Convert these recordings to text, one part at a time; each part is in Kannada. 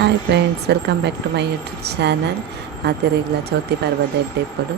hi friends welcome back to my YouTube channel ఆ తిరిగిల చవితి పర్వత ఇప్పుడు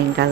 ఇంకా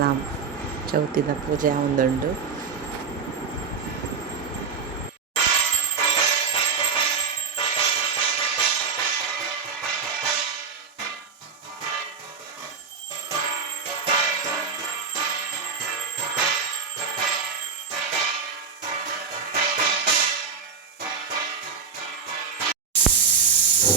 చవితిల పూజ ఉందుండు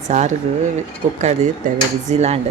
ಯಾನ್ ಸಾರಿಗೆ ಕುಕ್ಕದು ಇರ್ತೇವೆ ವಿಜಿಲಾಂಡ್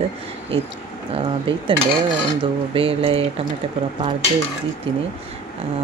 ಬೇಯ್ತಂಡು ಒಂದು ಬೇಳೆ, ಟೊಮೆಟೊ ಪೂರ ಪಾಡ್ದು ದೀತೀನಿ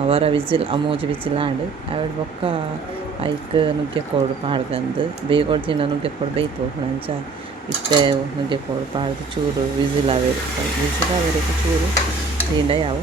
ವರ ವಿಜಿಲ್ ಅಮೋಜಿ ವಿಜಿಲಾಂಡ್ ಅವೆಡ್ ಬೊಕ್ಕ ಐಕ್ ನುಗ್ಗೆಕೋಡು ಪಾಡ್ದಂದು ಬೇಗೋಡ್ ದಿನ ನುಗ್ಗೆಕೋಡು ಬೇಯ್ತು ಅಂಚ ಇತ್ತೆ ನುಗ್ಗೆಕೋಡು ಪಾಡ್ದು ಚೂರು ವಿಸಿಲ್ ಆವೇರು ವಿಸಿಲ್ ಆವೇರಕ್ಕೆ ಚೂರು ತೀಂಡ ಯಾವ?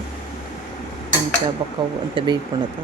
ಅಂಚ ಬೊಕ್ಕ ಅಂತೆ ಬೇಯ್ಕೊಂಡತ್ತ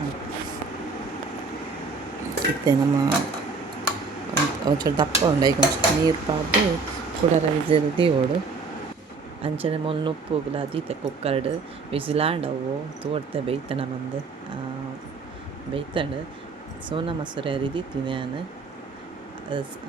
ಇತ್ತೆ ನಮ್ಮ ಒಂಚೂರು ದಪ್ಪ ಉಂಡು. ಈಗ ಒಂಚೂರು ನೀರು ಪಾದು ಕುಡರ ವಿಸಿಲ್ ದೀವೋಡು. ಅಂಚನೆ ಮೊಲ್ ಉಪ್ಪುಗ್ಲ ದೀತೆ ಕುಕ್ಕರ್ಡ್ ಅವು ತೋಡ್ತೆ ಬೇಯ್ತನ ಮಂದೆ. ಬೇಯ್ತಂಡು. ಸೋನಾ ಮಸೂರಿ ಅರಿದಿತ್ತೀನಿ ನಾನು.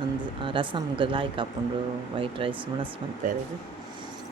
ಅಂದ್ ರಸಮ್ ಲಾಯ್ಕ್ ಹಾಕೊಂಡು ವೈಟ್ ರೈಸ್ ಮುಣಸ್ ಮಾಡ್ತಾರೆ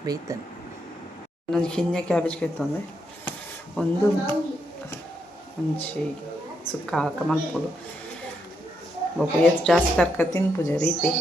ಬೇಯ್ತಾನೆ. ಒಂದು ಹಿಂದೆ ಕ್ಯಾಬೇಜ್ ಕೆತ್ತೊಂದೆ ಒಂದು ಮುಂಚೆ ಸುಕ್ಕ ಹಾಕ ಮಲ್ಪುಡು ಬೊಕ್ಕ ಎಷ್ಟು ಜಾಸ್ತಿ ತರ್ಕ ತಿನ್ಪುಜ ರೀತಿ.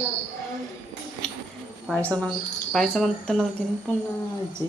ಪಾಯಸ ಮಾಡಿ, ಪಾಯಸ ಮಂತನ ತಿನ್ಪುನ ಅಜ್ಜಿ.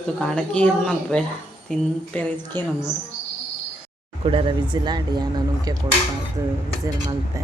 ಇದು ಕಾಡಕ್ಕೆ ಇದು ಮಲ್ಪೆ ತಿನ್ಪೆರೆ ಇದಕ್ಕೇನು ನೋಡು. ವಿಸಿಲ್ ಆಡಿಯ ನಾನು ಉಂಕೆ ಕೊಡ್ಬಾರ್ದು, ವಿಸಿಲ್ ಮಲ್ತೆ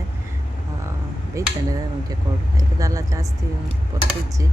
ಬೇಯ್ತಾನೆ ನನಗೆ ಕೊಡು ಇದೆಲ್ಲ ಜಾಸ್ತಿ ಪೊತ್ತಿಜ್ಜಿ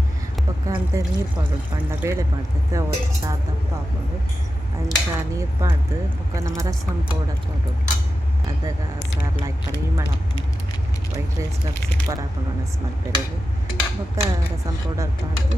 ಪಕ್ಕ ಅಂತ ನೀರು ಪಾಡೋದು, ಪಂಡ ಬೇಳೆ ಪಾಡ್ತೈತೆ ಅವತ್ತು ಸಾರು ದಪ್ಪ ಹಾಕೊಂಡು ಅಂಚ ನೀರು ಪಾಡ್ದು, ಪಕ್ಕ ನಮ್ಮ ರಸಮ್ ಪೌಡರ್ ಪಾಡೋದು ಅದಾಗ ಸಾರು ಲಾಯ್ಕ್ ಪರಿಮಳ ವೈಟ್ ರೈಸ್ ಸೂಪರ್ ಹಾಕೊಂಡು ಒಣಸ್ ಮಲ್ಪೆರೆದು ಪಕ್ಕ ರಸಮ್ ಪೌಡರ್ ಪಾಡ್ದು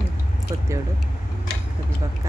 ಕೊತ್ತೇಡು ಅದು ಬೊಕ್ಕ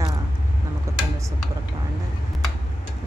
ನಮ್ಮ ಕೊತ್ತಂಬರಿ ಸೂಪರ್ ಪಾಂಡ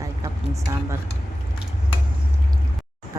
ಲೈಕ್ ಅಪ್ಪನ ಸಾಂಬಾರು.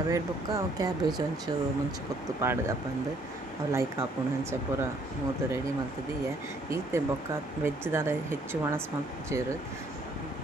ಅವೇಡ್ ಬೊಕ್ಕ ಕ್ಯಾಬೇಜ್ ಒಂಚೂರು ಮುಂಚೆ ಕೊತ್ತು ಪಾಡ್ಗ ಬಂದು ಅವು ಲೈಕ್ ಹಾಕೊಂಡು ಹಂಚ ಪೂರ ಮೂರು ರೆಡಿ ಮಾಡ್ತಿದ್ದೀಯ ಈತೆ ಬೊಕ್ಕ ವೆಜ್ದಾಲ ಹೆಚ್ಚು ಒಣಸ್ ಮಾಡ್ತೀರು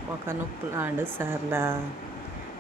ಬೊಕ್ಕ ಆಂಡ್ ಸಾರ್ಲ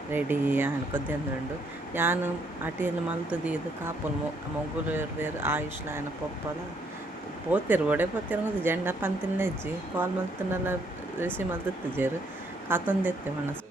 ರೆಡಿ ಅನ್ಕೊದ್ದೆ ಅಂದ್ರಂಡು. ಯಾನ್ ಅಟಿಯಲ್ಲಿ ಮಲ್ತದಿ ದೀದ್ ಕಾಪುನ್ ಮೊಗ್ಗುಲು ಬೇರೆ ಆಯುಷ್ಲ ಏನ ಪೊಪ್ಪಲ. ಪೋತೆರು ಒಡೆ ಪೋತೆರ್ ಅದು ಜೆಂಡ ಪಂತಿನ ಹೆಜ್ಜಿ ಕಾಲ್ ಮಲ್ತನೆಲ್ಲ ರಿಸೀವ್ ಮಲ್ತಿದ್ದೇರು ಕಾತೊಂದೆತ್ತೆ ಮನಸ್ಸು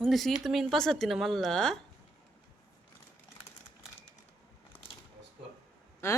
ಒಂದು ಶೀತ ಮೀನ್ ಪಸತ್ತಿನ ಮಲ್ಲ? ಆ?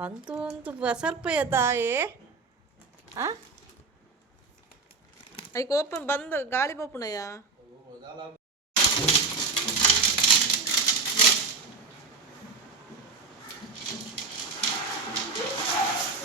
ಅಂತೂ ಅಂತೂ ಬಸರ್ಪಯ್ಯ ತಾಯೇ? ಆ? ಐಕ್ ಓಪನ್ ಬಂದು ಗಾಳಿ ಬೋಪುಣಯ್ಯ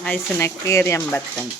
ಐಸು ನೆಕ್ಕೇರಿ ಎಂಬತ್ತಂತ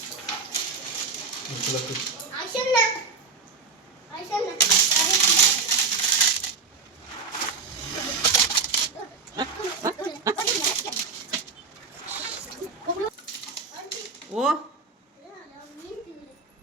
ಓ.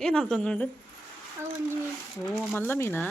ಏನಂತಂದು ಓ, ಮಲ್ಲ ಮೀನಾ?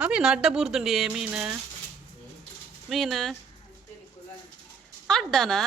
ಅವೇನು ಅಡ್ಡ ಬೂರ್ದುಂಡಿ ಮೀನು? ಮೀನು? ಅಡ್ಡನಾ?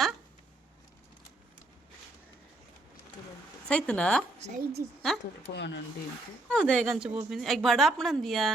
ಸೈತನಾ? ಹೌದಾ ಈಗ ಅಂಚು ಬೋಪಿನಿ ಈಗ ಬಡ ಅಪ್ಪನಂದಿಯಾ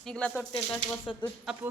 ಈಗಲ ತೊಟ್ಟೆ ಕಾಸು ಬಸತ್ತು ಅಪ್ಪು.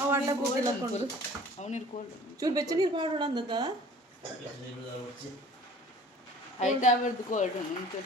ಅವು ಅಡ್ಡ ಬೋಗಿಲ್ಲ ಚೂರು ಬೆಚ್ಚ ನೀರು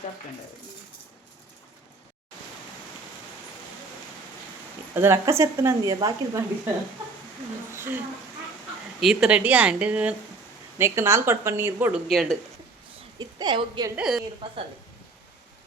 ತಪ್ಪಂಡ ಅದರ ಅಕ್ಕ ಸೆತ್ತನಂದಿಯ ಬಾಕಿ ಮಾಡಿ ಈತ ರೆಡಿ ಆಂಡ್ ನೆಕ್ ನಾಲ್ಕು ಕೊಟ್ಪ ನೀರು ಬೋಡು ಉಗ್ಗೆಲ್ಡು ಇತ್ತೆ ಉಗ್ಗೆಲ್ಡು ನೀರು ಪಸಲು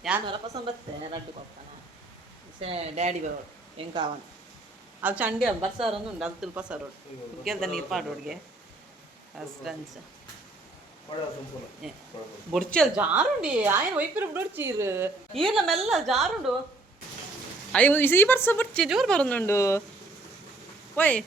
ಯಾನು ಹೊರ ಪಸಂದ ಬತ್ತೆ? ರಡ್ಡು ಕೊಪ್ಪನ ಸೇ ಡ್ಯಾಡಿ ಬರೋಡು ಹೆಂಗೆ ಕಾವನ್? ಅದು ಚಂಡಿ ಬಸ್ಸಾರೊಂದು ಉಂಟು ಅದು ತುಲ್ಪ ಸಾರು ಗೆಲ್ದ ನೀರು ಅಂಚ ಬುಡ್ಚಿ ಅಲ್ಲಿ ಜಾರುಂಡಿ ಆಯ್ನ ವೈಪಿರ ಬುಡ್ಚೀರ್ ಈರ್ಲ ಮೆಲ್ಲ ಜಾರುಂಡು ಅಯ್ಯ ಈ ಬರ್ಸ ಬುಡ್ಚಿ ಜೋರು ಬರೋದುಂಡು ಒಯ್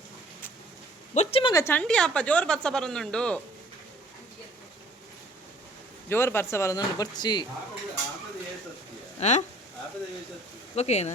ಬುಚ್ಚಿ ಮಗ ಚಂಡಿ ಅಪ್ಪ ಜೋರು ಬರ್ಸ ಬರೋದುಂಡು ಜೋರು ಬರ್ಸ ಬರೋದುಂಡು ಬುಡ್ಚಿ. ಹಾಂ? ಏನು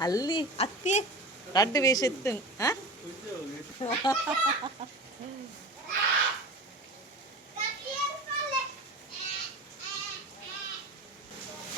ಅಲ್ಲಿ ಅತ್ತಿ ರಡ್ಡು ವೇಷ ಇತ್ತು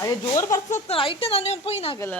ಅಯ್ಯ ಜೋರ್ ಬರ್ಸತ್ತ ಐಟ ನಾನೇ ಪೋಯಿನಾಗಲ್ಲ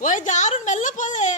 ಓಯ್ ಜಾರು ಮೆಲ್ಲ ಪೋಲೆ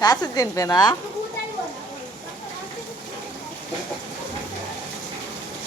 ಕಾಸು ತಿನ್ಪೇನಾ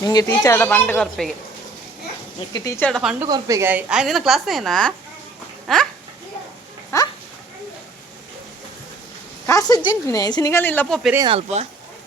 ನಿಮಗೆ ಟೀಚರ್ಡ ಬಂಡ ಕೊರ್ಪೆಗೆ ನಿಮಗೆ ಟೀಚರ್ಡ ಫಂಡ್ ಕೊರ್ಪೆಗೆ ಆಯ್ತು ಕ್ಲಾಸ್ ಏನಾ ಹಾಂ ಹಾಂ ಕಾಸು ಜಿನ್ಪಿನೇ ಸಿನಿಗಲ್ ಇಲ್ಲಪ್ಪ ಪೆರೇನ ಅಲ್ಪ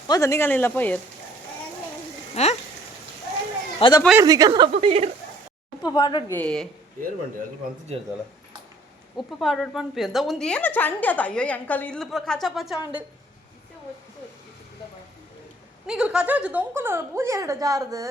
ಹೌದಾ ನಿಗಲ್ ಇಲ್ಲಪ್ಪ ಏರ್ ಹಾಂ ಅದಪ್ಪ ಏರ್ ನಿಗಲ್ಲಪ್ಪ ಏರ್ ಉಪ್ಪು ಪಾಡೋಡ್ಗೆ ಏರ್ ಬಂಡಿ ಅಲ್ಪ ಅಂತ ಜೇರ್ತಲ್ಲ ಉಪ್ಪು ಪಾಡೋಡ್ ಬಂದು ಒಂದು ಏನು ಚಂಡಿ ಅದ ಅಯ್ಯೋ ಅಂಕಲ್ ಇಲ್ಲ ಕಚ ಪಚ ಅಂಡು ನೀಗಲ್ ಕಚ வச்சு தொங்குல பூஜை இட ஜாருது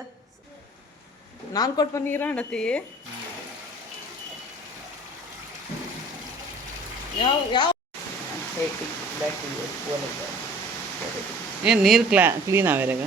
நான் கோட் பண்ணிக்கிறேன் ಹಂಡತಿ ಯಾವ ಯಾವ ಏನು ನೀರು ಕ್ಲಾ ಕ್ಲೀನ್ ಆವೇರಾಗ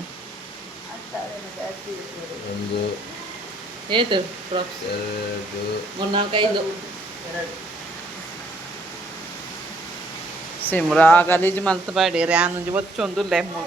ಒಂದು ಏತು ಪ್ರಾಪ್ಸ್ ಎರಡು ಮೂರು ನಾಲ್ಕೈದು ಸಿಮ್ರಾ ಗಲೀಜು ಮಲ್ತು ರ್ಯಾನ್ ಒಂಜಿ ಒಚ್ಚೊಂದು ಲೆಮ್ಮು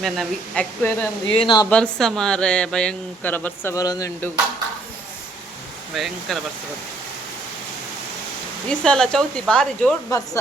ಮೆನ ಅಕ್ವೇರಿಯಂ ಏನು ಬರ್ಸ ಮಾರೆ ಭಯಂಕರ ಬರ್ಸ ಬರೋದುಂಟು ಭಯಂಕರ ಬರ್ಸ ಬರೋದು ಈ ಸಲ ಚೌತಿ ಬಾರಿ ಜೋಡ್ ಬರ್ಸ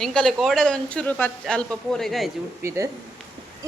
ಇಂಕಲೆ ಕೋಡೆದ ಒಂಚೂರು ಪಚ್ ಅಲ್ಪ ಪೂರೆಗೆ ಆಯ್ತು ಉಪ್ಪಿದ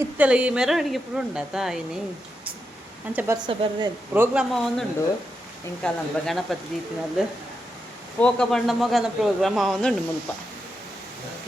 ಇತ್ತೆಲ್ಲ ಈ ಮೆರವಣಿಗೆ ಪುರುಂಡ ತಾಯಿನಿ ಅಂಚ ಬರ್ಸ ಬರ್ರೆ ಪ್ರೋಗ್ರಾಮ್ ಒಂದುಂಡು ಇಂಕಾಲಂಬ ಗಣಪತಿ ದೀಪಿನಲ್ಲಿ ಪೋಕ ಬಣ್ಣ ಮಗನ ಪ್ರೋಗ್ರಾಮ್ ಒಂದುಂಡು ಮುಲ್ಪ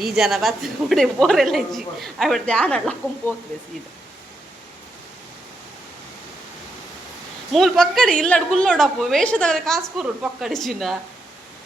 ಈ ಜನ ಬತ್ ಉಡೆ ಬೋರೆಲ್ಲ ಇಜ್ಜಿ ಅವಳ ಧ್ಯಾನ ಲಕ್ಕೊಂಪೋತ್ವೆ ಸೀದಾ ಮೂಲ್ ಪಕ್ಕಡಿ ಇಲ್ಲಡ್ ಕುಲ್ಲೋಡಪ್ಪು ವೇಷದವರೆ ಕಾಸು ಕೊರುಡು ಪಕ್ಕಡಿ ಚಿನ್ನ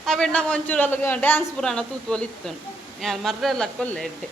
ಅವಡ್ ನಮ್ಮ ಒಂಚೂರು ಅಲ್ಲ ಡ್ಯಾನ್ಸ್ ಪುರಾಣ ತೂತ್ವಲ್ ಇತ್ತು ನಾನು ಮರ್ರೆಲ್ಲ ಕೊಲ್ಲೆ ಎಡ್ಡೆ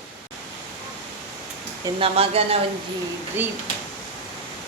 ಇನ್ನ ಮಗನ ಒಂಜಿ ಡ್ರೀಮ್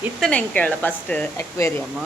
ಇತ್ತನೆ ಹೆಂಗೆ ಕೇಳ ಫಸ್ಟ್ ಅಕ್ವೇರಿಯಮ್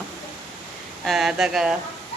ಅದಾಗ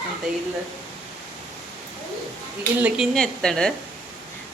ಅಂತ ಇಲ್ಲ ಇಲ್ಲ ಕಿಂಜ ಇತ್ತಂಡು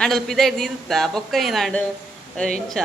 ಆಂಡಲ್ ಪಿದೈಡ್ ಇರುತ್ತ? ಬೊಕ್ಕ ಏನಾಡು ಇಂಚ.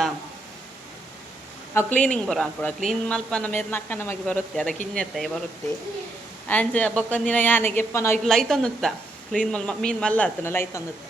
ಅವು ಕ್ಲೀನಿಂಗ್ ಬರೋ ಕೂಡ ಕ್ಲೀನ್ ಮಲ್ಪನ ಮೇಲೆ ನಕ್ಕನ ನಮಗೆ ಬರುತ್ತೆ, ಅದಕ್ಕೆ ಇನ್ನೆತ್ತ ಬರುತ್ತೆ. ಅಂಚ ಬೊಕ್ಕೊಂದಿನ ಯಾನೆಗೆ ನಾವು ಈಗ ಲೈ ತಂದುತ್ತ? ಕ್ಲೀನ್ ಮಲ್ ಮೀನು ಮಲ್ಲ ಆತನ ಲೈ ತಂದುತ್ತ?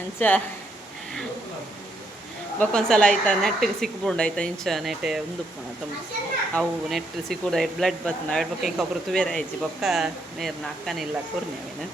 ಅಂಚ ಬೊಕ್ಕೊಂದ್ಸಲ ಆಯ್ತಾ? ನೆಟ್ಟಿಗೆ ಸಿಕ್ಬಿಂಡು ಆಯ್ತಾ ಇಂಚ, ನೆಟ್ಟೆ ಉಂದುಪ್ಪಣ ಅವು ನೆಟ್ಟು ಸಿಕ್ಕುಡು ಬ್ಲಡ್ ಬತ್ತ ನಾವು ಬೊಕ್ಕ ಒಬ್ಬರು ತುವೇರ ಆಯ್ಜಿ ಬೊಕ್ಕ ನೇರ್ನ ಅಕ್ಕನಿಲ್ಲ ಕೊರ್ನಿ ಅವೇನು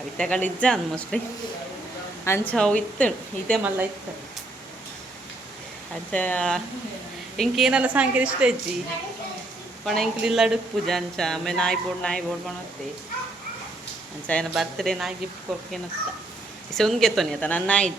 ಅವು ಮೋಸ್ಟ್ಲಿ ಅಂಚ ಅವು ಇತ್ತು ಇದೇ ಮಲ್ಲ ಇತ್ತು. ಅಂಚ ಇಂಕೇನಲ್ಲ ಸಾಂಕೇರ್ ಇಷ್ಟ ಅಜ್ಜಿ ಪಣ ಇಂಕ್ಲಿಲ್ಲ ಪೂಜೆ ಅಂಚ ಆಮೇಲೆ ನಾಯಿ ಬೋರ್ಡ್ ನಾಯಿ ಬೋರ್ಡ್ ಬಣತ್ತೆ ಅಂಚ ಏನ ಬರ್ತಡೇ ನಾಯಿ ಗಿಫ್ಟ್ ಕೊಕ್ಕೇನತ್ತ ಇಸ ಉಂಗೆ ತೊನಿ ಆತ ನನ್ನ ನಾಯಿ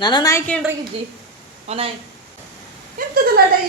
ನನ್ನ ನಾಯಿ ಕೇಂದ್ರಾಗಿಜ್ಜಿ ಓ ನಾಯಿ. ಎಂತದಲ್ಲ ಡೈ?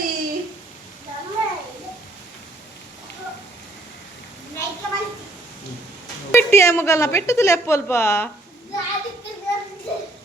ಪೆಟ್ಟಿ ಮುಗಲ್ನ ಪೆಟ್ಟದಲ್ಲ ಎಪ್ಪ ಅಲ್ಪ.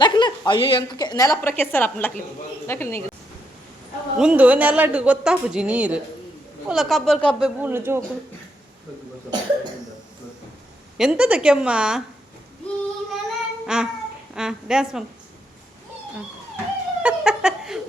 ಲಕ್ಲ ಅಯ್ಯೋ ಎಂಕ ನೆಲಪುರ ಕೆಸರಪ್ಪ ಲಕ್ಲಿ ಲಕ್ಲಿ ನೀಗ ಒಂದು ನೆಲಡ್ ಗೊತ್ತಾಪುಜಿ ನೀರು ಒಲ್ಲ ಕಬ್ಬರ್ ಕಬ್ಬೆ ಬೂನು ಜೋಕು ಎಂತದ ಕೆಮ್ಮ ಹಾಂ ಹಾಂ ಡ್ಯಾನ್ಸ್ ಮಾಡು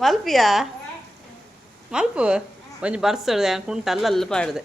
ಮಲ್ಪಿಯಾ ಮಲ್ಪು ಒಂಜಿ ಬರ್ಸಡ್ದೆ ಕುಂಟ ಅಲ್ಲಲ್ಲಿ ಪಾಡ್ದೆ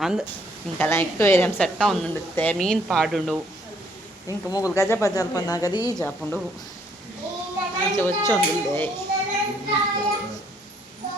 ಅಂದ್ ಇಂಕಲ್ಲ ಎಕ್ವೇರಿಯಂ ಸೆಟ್ಟ ಒಂದುಂಡುತ್ತೆ ಮೀನು ಪಾಡುಂಡು ಮುಗುಲು ಗಜ బజాలు పన్నా ಹಾಪುಂಡು ಆಚೆ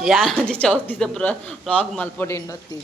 ಯಾರು ಯಾಜಿ ಚೌತಿದ ಪ್ರ ರಾಗ್ ಮಲ್ಪೊಡಿ ಒತ್ತಿ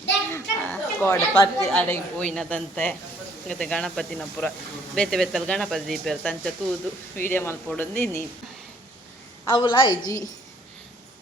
ಕೋಡೆ ಪತ್ತಿ ಅಡಗಿ ಪೋಯಿನದಂತೆ ಮತ್ತೆ ಗಣಪತಿನ ಪುರ. ಬೇತೆ ಬೇತಲ್ ಗಣಪತಿ ದೀಪ ತಂಚ ತೂದು ವೀಡಿಯೋ ಮಲ್ಪೊಡೊಂದು ನೀ. ಅವಲ ಐಜಿ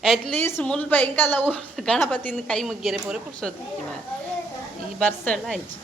ಅಟ್ಲೀಸ್ಟ್ ಮುಲ್ಪ ಇಂಕಲ್ಲ ಗಣಪತಿನ ಕೈ ಮುಗ್ಗಿರೆ ಪೂರ ಕುಡ್ಸೋದು ಈ ಬರ್ಸಲ್ಲ ಐಜಿ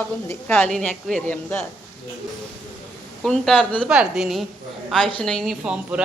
ಆಗುಂది ಕಾಲಿನ ಅಕ್ವೇರಿಯಮ್ದ ಕುಂಟಾರ್ದದು ಪಾಡ್ದೀನಿ. ಆಯುಷನ ಯೂನಿಫಾರ್ಮ್ ಪೂರ.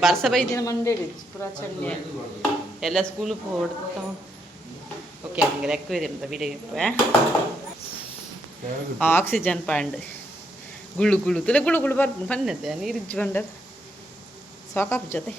ಬರ್ಸ ಬೈದಿನ ಮಂಡೇಳಿ ಪೂರ ಚೆನ್ನ ಎಲ್ಲ ಸ್ಕೂಲು ಪೋಡ್ತಾ ಓಕೆ ಹಂಗೆ ದ ವಿಡಿಯೋ ಆಕ್ಸಿಜನ್ ಪಾಂಡ್. ಗುಳು ಗುಳು ತುಲೆ ಗುಳು ಗುಳು ಬರ್ ಬಂದಿದ್ದೆ ನೀರು ಬಂಡರ್ ಸಾಕಾಪ್ ಜೊತೆ.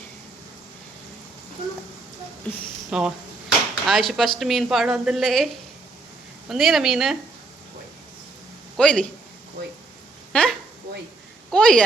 ಓ, ಆಯುಷ್ ಫಸ್ಟ್ ಮೀನು ಪಾಡು ಅಂದಲ್ಲೇ. ಒಂದೇನ ಮೀನು? ಕೊಯ್ಲಿ? ಹಾಂ? ಕೋಯ.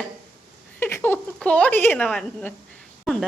ಕೋಯಿ ಏನವ ಉಂಡ?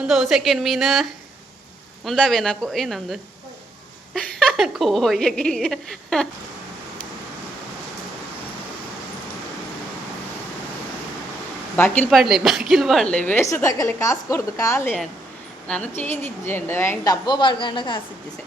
ಒಂದು ಸೆಕೆಂಡ್ ಮೀನು. ಒಂದಾವೇನ? ಕೋ ಏನೊಂದು? ಕೋಯ ಬಾಕಿಲ್ ಪಾಡ್ಲೆ ಬಾಕಿಲ್ ಪಾಡ್ಲೆ. ವೇಷದಾಗಲೇ ಕಾಸು ಕೊಡ್ದು ಕಾಲೇ ನಾನು ಚೇಂಜ್ ಇಜ್ಜೆ ಅಂಡ ಡಬ್ಬೋ ಬಾಡ್ಗಂಡ ಕಾಸಿದ್ದೆ ಸೆ.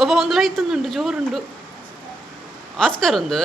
ಒಬ್ಬ ಒಂದು ಲೈತೊಂದುಂಡು ಜೋರುಂಡು. ಆಸ್ಕರ್ ಒಂದು.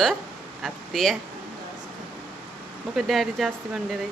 ಅತ್ತೆ ಒಬ್ಬ ಡ್ಯಾಡಿ ಜಾಸ್ತಿ ಬಂಡ್ಯಾರ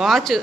ವಾಚ್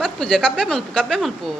ಬರ್ಪುಜ ಕಬ್ಬೆ ಮಲ್ಪು ಕಬ್ಬೆ ಮಲ್ಪು.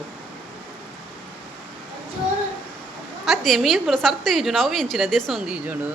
ಅತ್ತೆ ಮೀನು ಪುರ ಸರ್ತ ಈಜು ನಾವು ಎಂಚಿನ ದೆಸ ಒಂದು ಈಜುಂಡು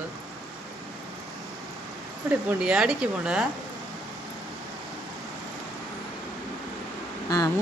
ಹೊಡೆ ಪೋಂಡಿ ಅಡಿಕೆ ಪೋಂಡ. ಹಾಂ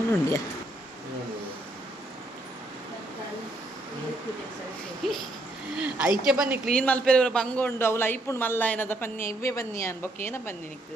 ಐಕ್ಯ ಬನ್ನಿ ಕ್ಲೀನ್ ಮಲ್ಪೇರವ್ರ ಬಂಗ ಉಂಡು ಅವ್ಳು ಐಪುಂಡು ಮಲ್ಲ ಏನದ ಪನ್ನಿ ಇವ್ವೆ ಬನ್ನಿ ಅನ್ಬೋಕ್ ಏನ ಬನ್ನಿ ನಿಕ್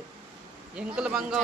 ಎಂಕಲ ಬಂಗ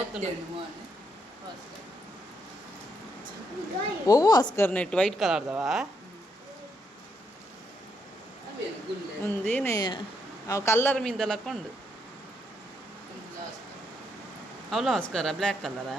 ಒವು ಆಸ್ಕರ್ ನೆಟ್ ವೈಟ್ ಕಲರ್ದವ ಮುಂದೇನೆ ಅವು ಕಲ್ಲರ್ ಮೀಂದೆಲ್ಲ ಕೊಂಡು ಅವಳು ಆಸ್ಕರ ಬ್ಲ್ಯಾಕ್ ಕಲರಾ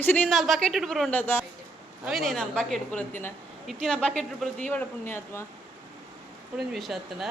ಇಸ್ ನೀನು ಅಲ್ಲಿ ಬಕೆಟ್ ಇಡ್ಬರು ಉಂಡದ ಅವೇನೇ ಬಕೆಟ್ ಬರುತ್ತೀನ ಇಟ್ಟಿನ ಬಕೆಟ್ ಬರುತ್ತೆ ಈವಡ ಪುಣ್ಯಾತ್ಮ. ಪುಳಿಂಜ ವಿಷ ಹತ್ತನ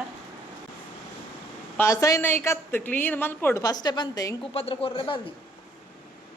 ಪಸೈನ ಈ ಕತ್ತು ಕ್ಲೀನ್ ಮಲ್ಪೋಡು ಫಸ್ಟೇ ಬಂತೆ ಇಂಕು ಉಪದ್ರ ಕೊರ್ರೆ ಬಂದು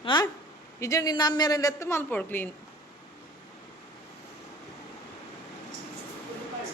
ಹಾಂ ಇಜ ನಿನ್ನ ಅಮ್ಮೇಲೆ ಎತ್ತು ಮಲ್ಪೋಡು ಕ್ಲೀನ್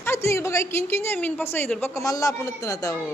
ಆಯ್ತು, ಈಗ ಬೊಕ ಕಿನ್ ಕಿಂಜ ಮೀನು ಪಸ ಇದ್ರು. ಬೊಕ್ಕ ಮಲ್ಲ ಪುಣತ್ತನ ತಾವು.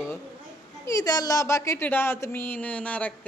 ಇದೆಲ್ಲ ಬಕೆಟ್ ಇಡಾತ್ ಮೀನು ನರಕ್ಕ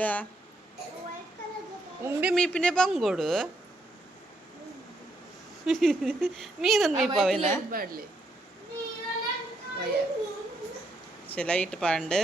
ಉಂಬೆ ಮೀಪಿನೇ ಬಂಗೋಡು. మీదని మీ పవేనా சில இட்டு பாண்டு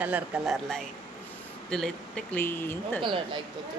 கலர் கலர் లైట్ దులైతే క్లీన్ కలర్ లైక్ తోతు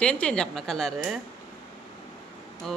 చేంజ్ చేంజ్ అప్న కలర్ ఓ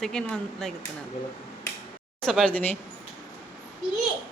సెకండ్ వన్ లైక్ తన సబర్దిని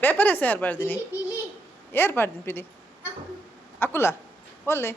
పేపర్ వేసే ఏర్పడింది ఏర్పడింది పిలి అక్కులా ఒల్లే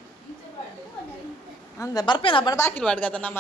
ಅಂದ ಬರ್ಪೇನ ಬಡ ಬಾಕಿಲ್ ವಾಡ್ಗತ ನಮ್ಮ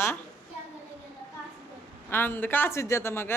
ಅಂದ ಕಾಸು ಇದ್ದ ಮಗ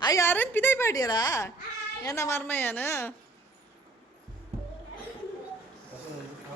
ಅಯ್ಯೋ ಅರೇನ್ ಪಿದೈ ಬಾಡ್ಯಾರ ಏನ ಮರ್ಮಯ್ಯನು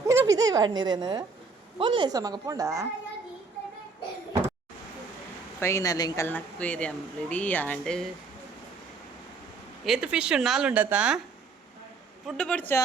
ಇದು ಪಿದೈ ಬಾಡ್ನೀರೇನು ಒಲ್ಲೆ ಸ ಮಗ ಪೋಂಡ ಫೈನಲ್ ಎಂಕಲ್ ಅಕ್ವೇರಿಯಂ ರೆಡಿ ಆಂಡ್ ಏತು ಫಿಶ್ ನಾಲ್ ಉಂಡತ ಫುಡ್ ಪಡಿಚಾ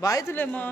ಬಾಯ್ತುಲೇಮೋ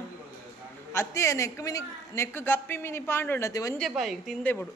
ಅತ್ತೆ ನೆಕ್ ಮಿನಿ ನೆಕ್ ಗಪ್ಪಿ ಮಿನಿ ಪಾಂಡು ಅತ್ತೆ ಒಂಜೆ ಬಾಯಿ ತಿಂದೆ ಬಿಡು.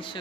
ಎಷ್ಟು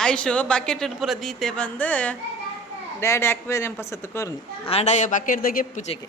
ಆಯುಷು ಬಕೆಟ್ ಪೂರ ದೀತೆ ಬಂದು ಡ್ಯಾಡಿ ಅಕ್ವೇರಿಯಂ ಪಸತ್ತು ಕೊರ್ನಿ. ಆಂಡಾಯ ಬಕೆಟ್ದಾಗೆ ಪೂಜೆಗೆ.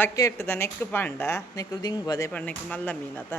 ಬಕೆಟ್ದ ನೆಕ್ ಪಾಂಡ ನೆಕ್ ದಿಂಗು ಅದೇ ಪಂಡ ನೆಕ್ ಮಲ್ಲ ಮೀನತ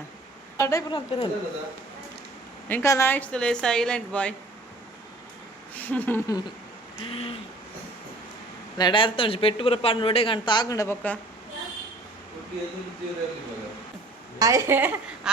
ಇಂಕ ನಾಯಿಸ್ತಲೇ ಸೈಲೆಂಟ್ ಬಾಯ್. ಲಡಾರ್ತ ಉಂಟು ಪೆಟ್ಟು ಬುರ ಪಾಂಡು ಒಡೆ ಗಂಡ ತಾಗೊಂಡ ಪಕ್ಕ.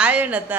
ಆಯೋಣತ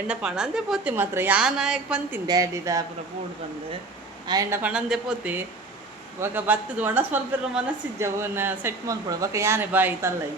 ಎಂಡ ಪಾಂಡ ಅಂದೆ ಪೋತಿ ಮಾತ್ರ. ಯಾ ನಾಯಕ್ ಪಂತಿನ ಡ್ಯಾಡಿದ ಪೂಡ್ ಬಂದು. ಆ ಎಂಡ ಪಣಂದೆ ಪೋತಿ. ಬೊಕ ಬತ್ತದ ಒಣ ಸ್ವಲ್ಪ ಇರೋ ಮನಸ್ಸಿಜ್ಜ ಅವನ ಸೆಟ್ ಮಾಡ್ಕೊಡ. ಬೊಕ ಯಾನೆ ಬಾಯಿ ತಲ್ಲೈ.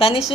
ತನಿಷ್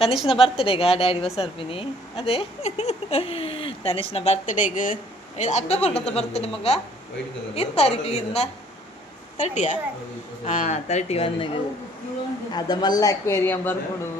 ತನಿಷ್ನ ಬರ್ತ್ಡೇಗ ಡ್ಯಾಡಿ ಬಸರ್ಪಿನಿ ಅದೇ. ತನಿಷ್ನ ಬರ್ತ್ಡೇಗ್ ಅಕ್ಟೋಬರ್ ಬರ್ತಡೆ ಮಗ ಇದು ತಾರೀಕಿಗೆ ಇನ್ನ ತರ್ಟಿಯಾ? ಹಾಂ ತರ್ಟಿ ಒನ್ಗೆ ಅದ ಮಲ್ಲ ಅಕ್ವೇರಿಯಂ ಬರ್ಕೊಡು.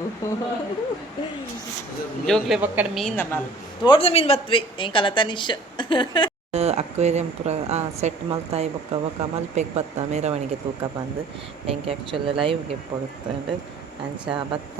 ಜೋಕ್ಲೆ ಪಕ್ಕಡ ಮೀನ್ ಅಮ್ಮ ತೋಟದ ಮೀನ್ ಬತ್ವಿ ಎಂಕಲ ತನಿಷ್. ಅಕ್ವೇರಿಯಂ ಪುರ ಸೆಟ್ ಮಲ್ತಾಯಿ ಬೊಕ್ಕ ಬೊಕ್ಕ ಮಲ್ಪೆಗ್ ಬತ್ತ, ಮೆರವಣಿಗೆ ತೂಕ ಬಂದು. ಎಂಕೆ ಆ್ಯಕ್ಚುಲಿ ಲೈವ್ಗೆ ಪಡುತ್ತೆ ಅಂಚ ಬತ್ತ.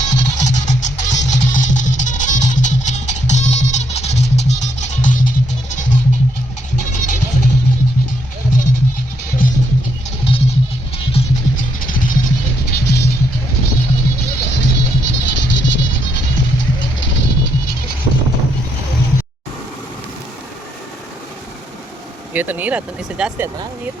ಇವತ್ತು ನೀರು ಆಯ್ತು ನಿಸ ಜಾಸ್ತಿ ಆಯ್ತು ನಾನು ನೀರು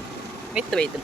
ಮಿತ್ತು ಬೈತು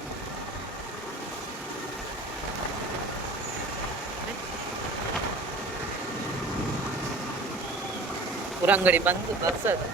ಅಂಗಡಿ ಬಂದು ಬಸ್ ಅದು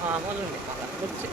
ಹಾಂ ಮೂಲಂಗಿ ಮಗ ಮುಚ್ಚಿ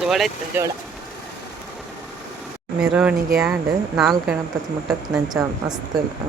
ಜೋಳ ಇತ್ತು ಜೋಳ ಮೆರವಣಿಗೆ ಆಂಡ್ ನಾಲ್ಕು ಗಣಪತಿ ಮುಟ್ಟತ್ ನಂಚ ಮಸ್ತ್ ಆ,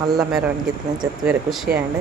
ಮಲ್ಲ ಮೆರವಣಿಗೆ ಇತ್ತು ನಂಚ ಬೇರೆ ಖುಷಿ ಆಂಡ್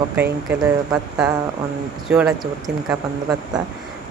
ಬೊಕ್ಕ ಇಂಕಲ್ ಭತ್ತ ಒಂದು ಜೋಳ ಚೂರು ತಿನ್ಕ ಪಂದ್ ಬತ್ತ,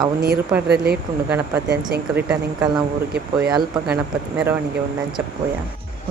ಅವು ನೀರು ಪಾಡ್ರೆ ಲೇಟ್ ಉಂಡು ಗಣಪತಿ ಅಂಚ ಇಂಕ ರಿಟರ್ನ್ ಇಂಕಲ್ ನಾವು ಊರಿಗೆ ಪೋಯ, ಅಲ್ಪ ಗಣಪತಿ ಮೆರವಣಿಗೆ ಉಂಡು ಅಂಚ ಪೋಯ.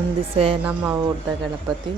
ಒಂದು ದಿವಸ ನಮ್ಮ ಊರ್ದ ಗಣಪತಿ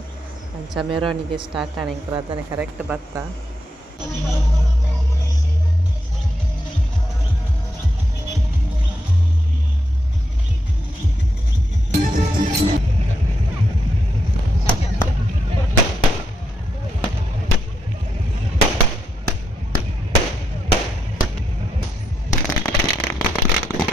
ಅಂಚ ಮೆರವಣಿಗೆ ಸ್ಟಾರ್ಟ್ ಆಣ ಇಂಕಲ್, ಅದನ್ನೇ ಕರೆಕ್ಟ್ ಭತ್ತ